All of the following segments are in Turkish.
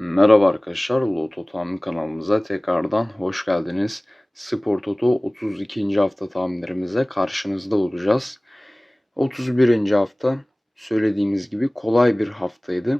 Merhaba arkadaşlar, Loto Tahmin kanalımıza tekrardan hoş geldiniz. Spor Toto 32. hafta tahminlerimize karşınızda olacağız. 31. hafta söylediğimiz gibi kolay bir haftaydı.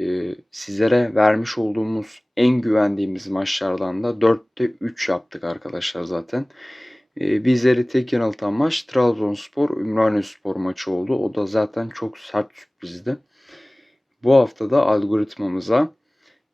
Ee, sizlere vermiş olduğumuz en güvendiğimiz maçlardan da 4'te 3 yaptık arkadaşlar zaten. Ee, bizleri tek yanıltan maç Trabzonspor Ümraniye maçı oldu. O da zaten çok sert sürprizdi. Bu haftada algoritmamıza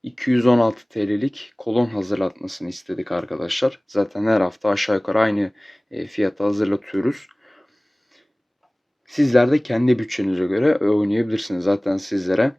216 TL'lik kolon hazırlatmasını istedik arkadaşlar. Zaten her hafta aşağı yukarı aynı e, fiyata hazırlatıyoruz. Sizler de kendi bütçenize göre oynayabilirsiniz. Zaten sizlere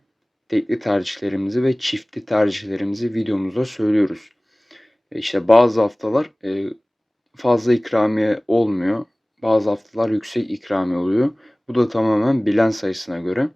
tekli tercihlerimizi ve çiftli tercihlerimizi videomuzda söylüyoruz. E, işte bazı haftalar e, fazla ikramiye olmuyor. Bazı haftalar yüksek ikramiye oluyor. Bu da tamamen bilen sayısına göre.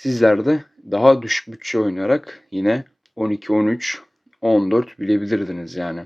Sizler de daha düşük bütçe oynayarak yine 12, 13, 14 bilebilirdiniz yani.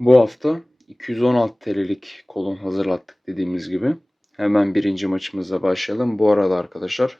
Bu hafta 216 TL'lik kolon hazırlattık dediğimiz gibi. Hemen birinci maçımıza başlayalım. Bu arada arkadaşlar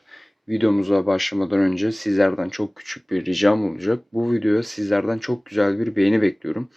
videomuza başlamadan önce sizlerden çok küçük bir ricam olacak. Bu videoya sizlerden çok güzel bir beğeni bekliyorum.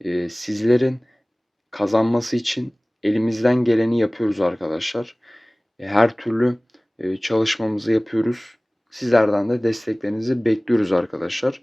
Ee, sizlerin kazanması için elimizden geleni yapıyoruz arkadaşlar. Her türlü çalışmamızı yapıyoruz. Sizlerden de desteklerinizi bekliyoruz arkadaşlar.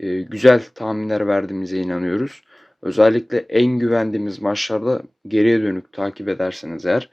E, güzel tahminler verdiğimize inanıyoruz. Özellikle en güvendiğimiz maçlarda geriye dönük takip ederseniz eğer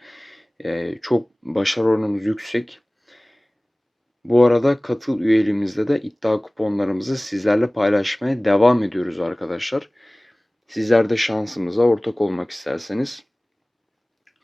e, çok başarı oranımız yüksek. Bu arada katıl üyeliğimizde de iddia kuponlarımızı sizlerle paylaşmaya devam ediyoruz arkadaşlar. Sizler de şansımıza ortak olmak isterseniz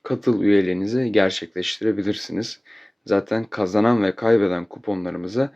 katıl üyeliğinizi gerçekleştirebilirsiniz. Zaten kazanan ve kaybeden kuponlarımızı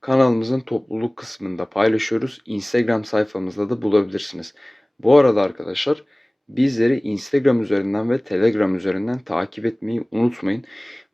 kanalımızın topluluk kısmında paylaşıyoruz. Instagram sayfamızda da bulabilirsiniz. Bu arada arkadaşlar bizleri Instagram üzerinden ve Telegram üzerinden takip etmeyi unutmayın.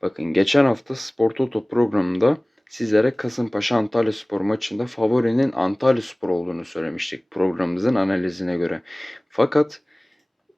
Bakın geçen hafta Spor Toto programında sizlere Kasımpaşa Antalya Spor maçında favorinin Antalya Spor olduğunu söylemiştik programımızın analizine göre. Fakat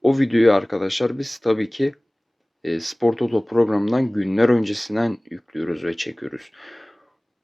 o videoyu arkadaşlar biz tabii ki e, Spor Toto programından günler öncesinden yüklüyoruz ve çekiyoruz.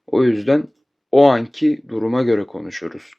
O yüzden o anki duruma göre konuşuyoruz.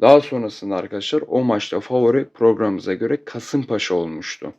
Daha sonrasında arkadaşlar o maçta favori programımıza göre Kasımpaşa olmuştu.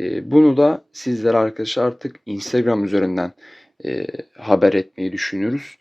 E, bunu da sizlere arkadaşlar artık Instagram üzerinden e, haber etmeyi düşünüyoruz.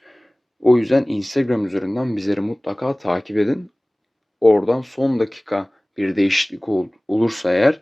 O yüzden Instagram üzerinden bizleri mutlaka takip edin. Oradan son dakika bir değişiklik ol, olursa eğer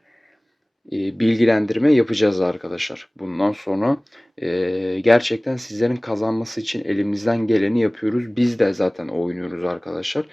bilgilendirme yapacağız arkadaşlar. Bundan sonra e, gerçekten sizlerin kazanması için elimizden geleni yapıyoruz. Biz de zaten oynuyoruz arkadaşlar.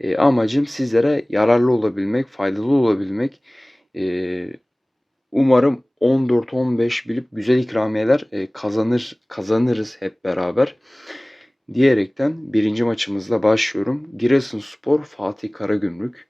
E, amacım sizlere yararlı olabilmek, faydalı olabilmek. umarım 14-15 bilip güzel ikramiyeler kazanır kazanırız hep beraber. Diyerekten birinci maçımızla başlıyorum. Giresunspor Fatih Karagümrük.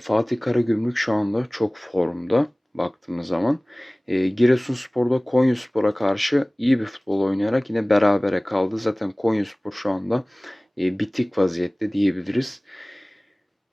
Fatih Karagümrük şu anda çok formda baktığımız zaman. E, Giresunspor'da Konyaspor'a karşı iyi bir futbol oynayarak yine berabere kaldı. Zaten Konyaspor şu anda e, bitik vaziyette diyebiliriz.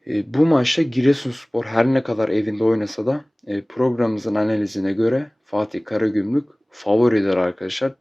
E, bu maçta Giresunspor her ne kadar evinde oynasa da e, programımızın analizine göre Fatih Karagümrük favoridir arkadaşlar.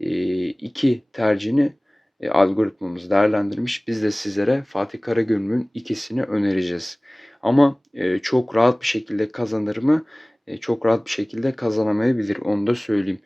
E, iki tercihini e, algoritmamız değerlendirmiş. Biz de sizlere Fatih Karagümrük'ün ikisini önereceğiz. Ama e, çok rahat bir şekilde kazanır mı? E, çok rahat bir şekilde kazanamayabilir. Onu da söyleyeyim.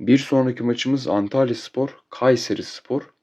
Bir sonraki maçımız Antalya Spor, Kayseri Spor.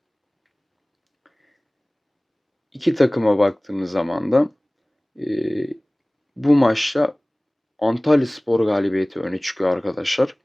İki takıma baktığımız zaman da e, bu maçta Antalya Spor galibiyeti öne çıkıyor arkadaşlar.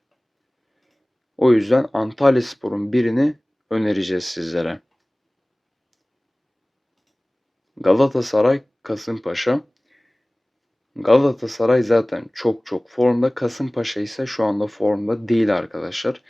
O yüzden Antalya Spor'un birini önereceğiz sizlere. Galatasaray Kasımpaşa. Galatasaray zaten çok çok formda. Kasımpaşa ise şu anda formda değil arkadaşlar.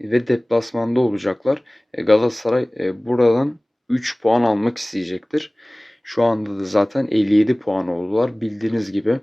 Ve deplasmanda olacaklar. E, Galatasaray e, buradan 3 puan almak isteyecektir. Şu anda da zaten 57 puan oldular. Bildiğiniz gibi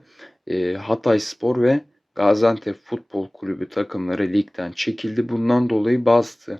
e, Hatay Spor ve Gaziantep Futbol Kulübü takımları ligden çekildi. Bundan dolayı bazı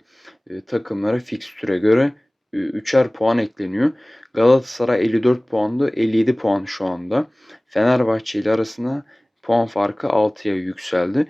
takımlara fikstüre göre üçer puan ekleniyor. Galatasaray 54 puandı. 57 puan şu anda. Fenerbahçe ile arasında puan farkı 6'ya yükseldi.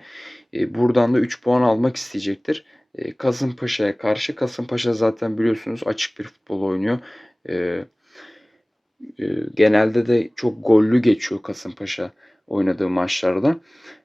E, buradan da 3 puan almak isteyecektir. E, Kasımpaşa'ya karşı. Kasımpaşa zaten biliyorsunuz açık bir futbol oynuyor. E, genelde de çok gollü geçiyor Kasımpaşa oynadığı maçlarda.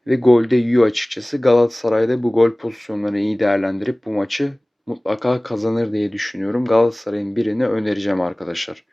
Ve golde yiyor açıkçası. Galatasaray'da bu gol pozisyonlarını iyi değerlendirip bu maçı mutlaka kazanır diye düşünüyorum. Galatasaray'ın birini önereceğim arkadaşlar.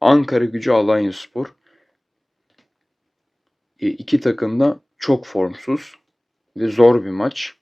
Ankara gücü Alanyaspor. E, iki takım da çok formsuz ve zor bir maç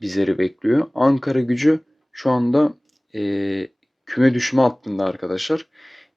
bizleri bekliyor. Ankara gücü şu anda e, küme düşme hattında arkadaşlar.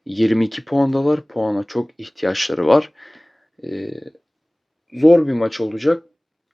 22 puandalar. Puana çok ihtiyaçları var. E, zor bir maç olacak.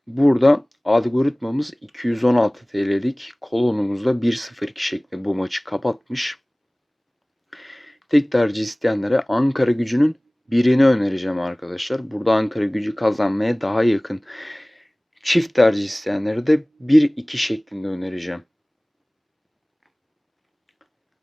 Burada algoritmamız 216 TL'lik kolonumuzda 1-0-2 şeklinde bu maçı kapatmış. Tek tercih isteyenlere Ankara gücünün birini önereceğim arkadaşlar. Burada Ankara gücü kazanmaya daha yakın. Çift tercih isteyenlere de 1-2 şeklinde önereceğim.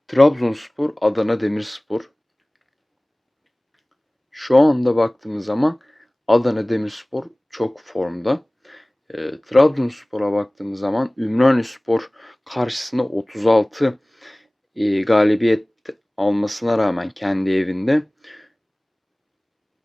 Trabzonspor, Adana Demirspor. Şu anda baktığımız zaman Adana Demirspor çok formda. E, Trabzonspor'a baktığımız zaman Ümranispor karşısında 36 e, galibiyet almasına rağmen kendi evinde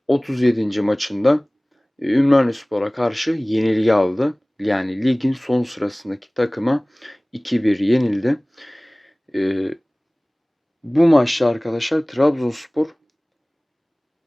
37. maçında e, Ümranispor'a karşı yenilgi aldı. Yani ligin son sırasındaki takıma 2-1 yenildi. E, bu maçta arkadaşlar Trabzonspor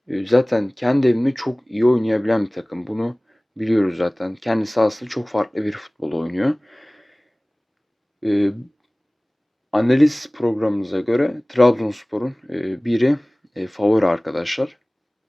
e, zaten kendi evinde çok iyi oynayabilen bir takım. Bunu biliyoruz zaten. Kendi sahasında çok farklı bir futbol oynuyor. E, analiz programımıza göre Trabzonspor'un e, biri e, favori arkadaşlar.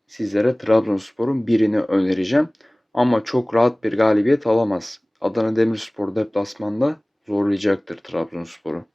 Sizlere Trabzonspor'un birini önereceğim. Ama çok rahat bir galibiyet alamaz. Adana Demirspor deplasmanda zorlayacaktır Trabzonspor'u.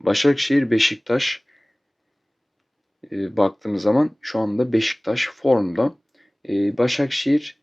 Başakşehir Beşiktaş e, baktığımız zaman şu anda Beşiktaş formda. E, Başakşehir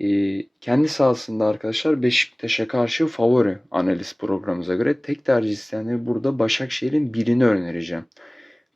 e, kendi sahasında arkadaşlar Beşiktaş'a karşı favori analiz programımıza göre tek tercih isteyenleri burada Başakşehir'in birini önereceğim.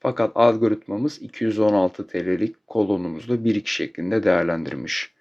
Fakat algoritmamız 216 TL'lik kolonumuzda 1-2 şeklinde değerlendirmiş.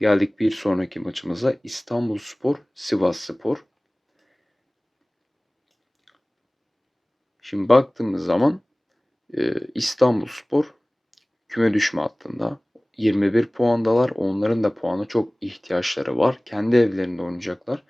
Geldik bir sonraki maçımıza İstanbul Spor, Sivas Spor. Şimdi baktığımız zaman e, İstanbul Spor küme düşme hattında. 21 puandalar. Onların da puanı çok ihtiyaçları var. Kendi evlerinde oynayacaklar.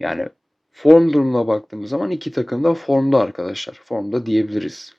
Yani form durumuna baktığımız zaman iki takım da formda arkadaşlar. Formda diyebiliriz.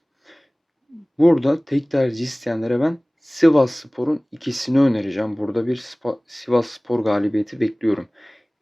Burada tek tercih isteyenlere ben Sivas Spor'un ikisini önereceğim. Burada bir Sivas Spor galibiyeti bekliyorum.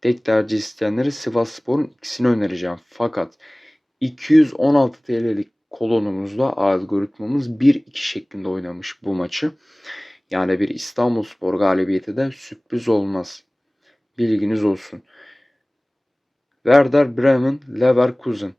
Tek tercih isteyenlere Sivas Spor'un ikisini önereceğim. Fakat 216 TL'lik kolonumuzda algoritmamız 1-2 şeklinde oynamış bu maçı. Yani bir İstanbulspor galibiyeti de sürpriz olmaz. Bilginiz olsun. Werder Bremen Leverkusen.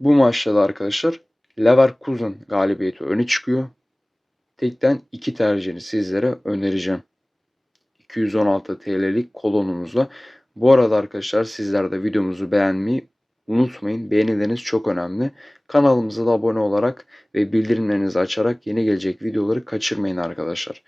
Bu maçta da arkadaşlar Leverkusen galibiyeti öne çıkıyor. Tekten iki tercihini sizlere önereceğim. 216 TL'lik kolonumuzda. Bu arada arkadaşlar sizler de videomuzu beğenmeyi unutmayın. Beğenileriniz çok önemli. Kanalımıza da abone olarak ve bildirimlerinizi açarak yeni gelecek videoları kaçırmayın arkadaşlar.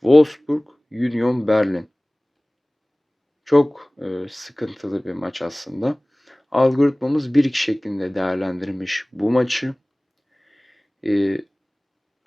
Wolfsburg Union Berlin. Çok e, sıkıntılı bir maç aslında. Algoritmamız 1-2 şeklinde değerlendirmiş bu maçı. E,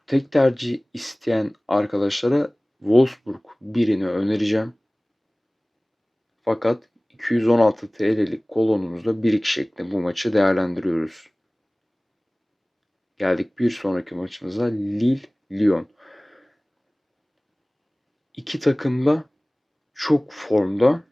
tek tercih isteyen arkadaşlara Wolfsburg birini önereceğim. Fakat 216 TL'lik kolonumuzda 1-2 şeklinde bu maçı değerlendiriyoruz. Geldik bir sonraki maçımıza Lille-Lyon. İki takım da çok formda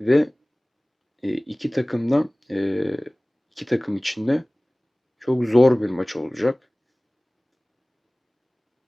ve e, iki takım da e, iki takım içinde çok zor bir maç olacak.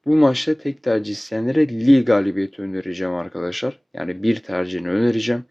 Bu maçta tek tercih isteyenlere Lille galibiyeti önereceğim arkadaşlar. Yani bir tercihini önereceğim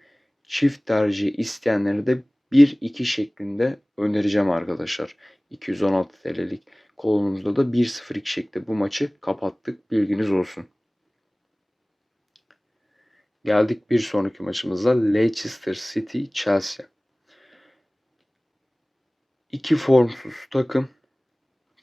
çift tercih isteyenlere de 1-2 şeklinde önereceğim arkadaşlar. 216 TL'lik kolonumuzda da 1-0-2 şeklinde bu maçı kapattık. Bilginiz olsun. Geldik bir sonraki maçımıza Leicester City Chelsea. İki formsuz takım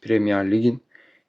Premier Lig'in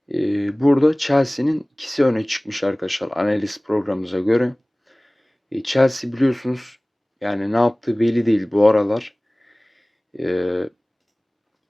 Eee, burada Chelsea'nin ikisi öne çıkmış arkadaşlar analiz programımıza göre. E, Chelsea biliyorsunuz yani ne yaptığı belli değil bu aralar. Eee,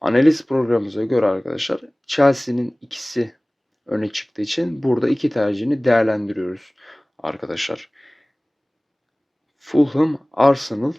analiz programımıza göre arkadaşlar Chelsea'nin ikisi öne çıktığı için burada iki tercihini değerlendiriyoruz arkadaşlar. Fulham, Arsenal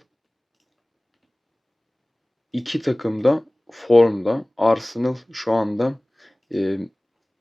iki takım da formda. Arsenal şu anda e,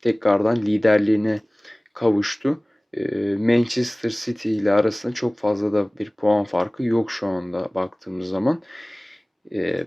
tekrardan liderliğine kavuştu. Manchester City ile arasında çok fazla da bir puan farkı yok şu anda baktığımız zaman.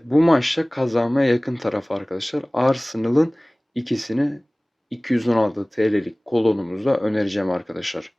Bu maçta kazanmaya yakın taraf arkadaşlar. Arsenal'ın ikisini 216 TL'lik kolonumuzda önereceğim arkadaşlar.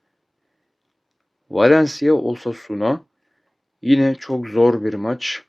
Valencia Osasuna yine çok zor bir maç.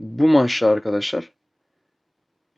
Bu maçta arkadaşlar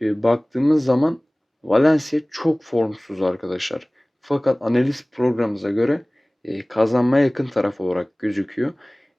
baktığımız zaman Valencia çok formsuz arkadaşlar. Fakat analiz programımıza göre e, kazanmaya yakın taraf olarak gözüküyor.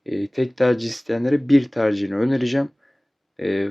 E, tek tercih isteyenlere bir tercihini önereceğim. E,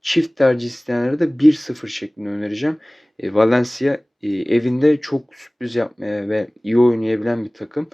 çift tercih isteyenlere de 1-0 şeklinde önereceğim. E, Valencia e, evinde çok sürpriz yapmaya ve iyi oynayabilen bir takım.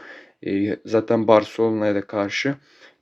E, zaten Barcelona'ya da karşı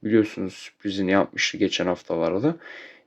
biliyorsunuz sürprizini yapmıştı geçen haftalarda.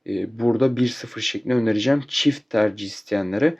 E, burada 1-0 şeklinde önereceğim. Çift tercih isteyenlere.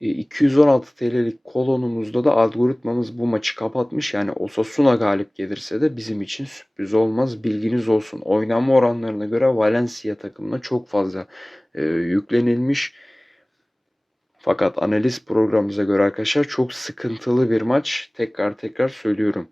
216 TL'lik kolonumuzda da algoritmamız bu maçı kapatmış. Yani Osasuna galip gelirse de bizim için sürpriz olmaz. Bilginiz olsun. Oynanma oranlarına göre Valencia takımına çok fazla e, yüklenilmiş. Fakat analiz programımıza göre arkadaşlar çok sıkıntılı bir maç. Tekrar tekrar söylüyorum.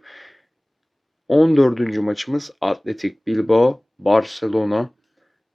14. maçımız Atletik Bilbao, Barcelona.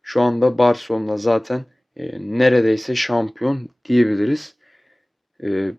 Şu anda Barcelona zaten e, neredeyse şampiyon diyebiliriz. E,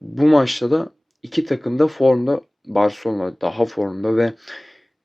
bu maçta da iki takım da formda. Barcelona daha formda ve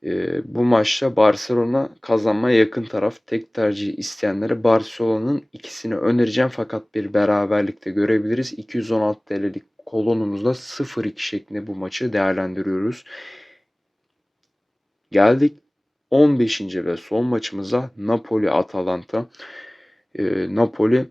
e, bu maçta Barcelona kazanmaya yakın taraf. Tek tercih isteyenlere Barcelona'nın ikisini önereceğim fakat bir beraberlikte görebiliriz. 216 TL'lik kolonumuzda 0-2 şeklinde bu maçı değerlendiriyoruz. Geldik 15. ve son maçımıza Napoli-Atalanta. E, Napoli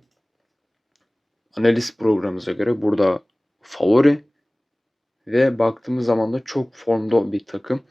analiz programımıza göre burada favori ve baktığımız zaman da çok formda bir takım.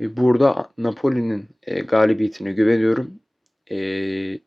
E, burada Napoli'nin e, galibiyetine güveniyorum. E,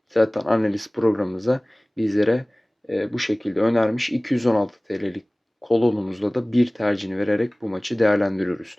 zaten analiz programımıza bizlere bu şekilde önermiş. 216 TL'lik kolonumuzda da bir tercihini vererek bu maçı değerlendiriyoruz.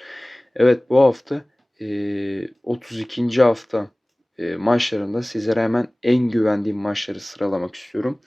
Evet bu hafta e, 32. hafta maçlarında sizlere hemen en güvendiğim maçları sıralamak istiyorum.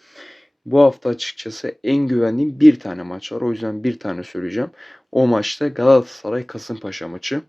Bu hafta açıkçası en güvendiğim bir tane maç var. O yüzden bir tane söyleyeceğim. O maçta Galatasaray Kasımpaşa maçı.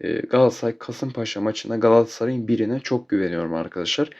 Ee, Galatasaray Kasımpaşa maçında Galatasaray'ın birine çok güveniyorum arkadaşlar.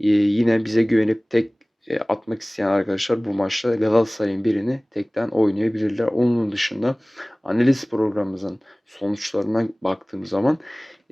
Ee, yine bize güvenip tek e, atmak isteyen arkadaşlar bu maçta Galatasaray'ın birini tekten oynayabilirler. Onun dışında analiz programımızın sonuçlarına baktığım zaman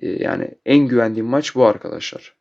e, yani en güvendiğim maç bu arkadaşlar.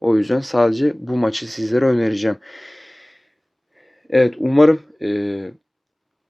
O yüzden sadece bu maçı sizlere önereceğim. Evet umarım e,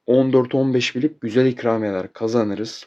14-15 bilip güzel ikramiyeler kazanırız.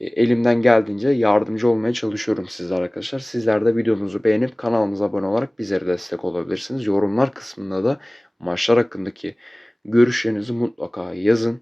E, elimden geldiğince yardımcı olmaya çalışıyorum sizler arkadaşlar. Sizler de videomuzu beğenip kanalımıza abone olarak bizlere destek olabilirsiniz. Yorumlar kısmında da maçlar hakkındaki görüşlerinizi mutlaka yazın.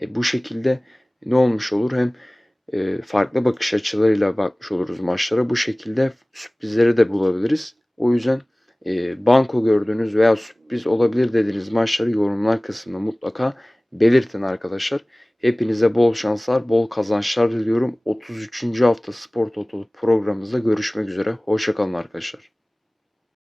E, bu şekilde ne olmuş olur? Hem e, farklı bakış açılarıyla bakmış oluruz maçlara. Bu şekilde sürprizleri de bulabiliriz. O yüzden e, banko gördüğünüz veya sürpriz olabilir dediğiniz maçları yorumlar kısmında mutlaka belirtin arkadaşlar. Hepinize bol şanslar, bol kazançlar diliyorum. 33. hafta Spor Totolu programımızda görüşmek üzere. Hoşçakalın arkadaşlar.